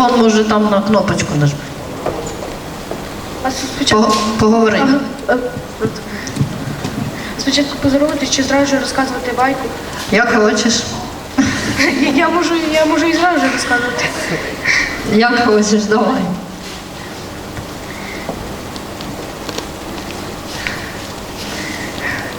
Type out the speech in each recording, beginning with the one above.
телефон, може там на кнопочку нажми. А спочатку. По- Поговори. Ага, е. Спочатку поздороватися чи зразу розказувати байку. Як хочеш. Я- Я можу, я можу і зразу розказувати. Як хочеш, давай.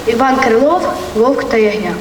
Іван Крилов, вовк та ягня.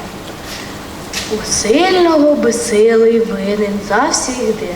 У сильного безсилий винен завсігди.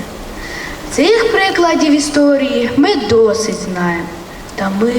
Цих прикладів історії ми досить знаємо. Та ми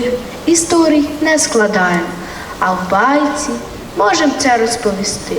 історій не складаємо, а в байці можемо це розповісти.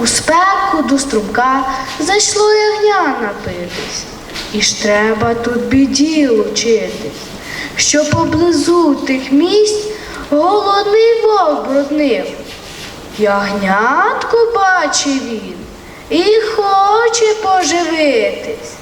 У спеку до струмка зайшло ягня напитись. І ж треба тут біді учитись, що поблизу тих місць голодний вовк бруднив. Ягнятку бачив він і хоче поживитись.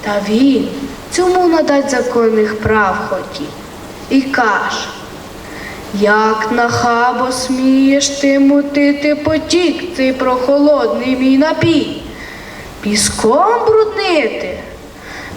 Та він цьому надать законних прав хотів і каже, як нахабо смієш ти мутити потік цей прохолодний мій напій, піском бруднити.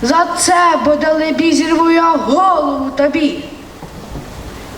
За це бодалебі зірву я голову тобі.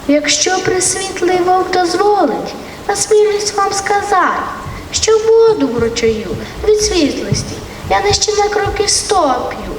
Якщо присвітлий вовк дозволить, насмілюсь вам сказати, що воду в ручаю від світлості я не ще на кроки сто п'ю.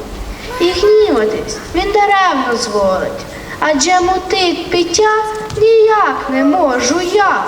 І гніватись він даремно зволить, адже мутить пиття ніяк не можу я.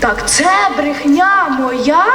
Так це брехня моя,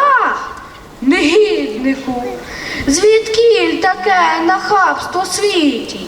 негіднику. Звідкіль таке нахабство світі?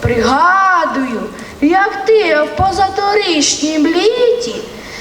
Пригадую, як ти в позаторічнім літі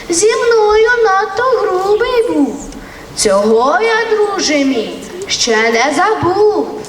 зі мною надто грубий був. Цього я, друже мій, ще не забув.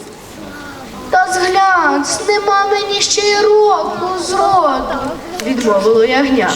Та зглянь, нема мені ще й року з рота, відмовило ягня.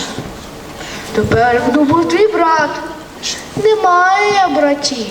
Тепер в твій брат. Немає братів.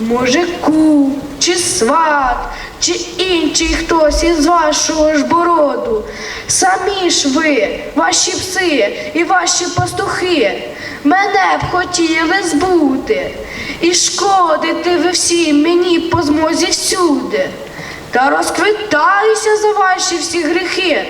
Може, ку, чи сват, чи інший хтось із вашого ж бороду. Самі ж ви, ваші пси і ваші пастухи, мене б хотіли збути. І шкодити ви всім мені по змозі всюди. Та розквитаюся за ваші всі гріхи.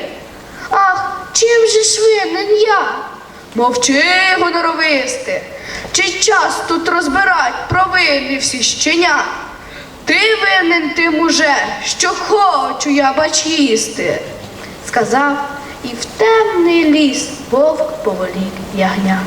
Ах, чим же ж винен я? Мовчи, гоноровисти, чи час тут розбирать провини всі щеня? Ти винен тим уже, що хочу я бач їсти, сказав, і в темний ліс вовк поволік ягня.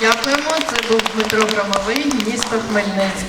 Дякуємо. Це був Дмитро Громовий, місто Хмельницький.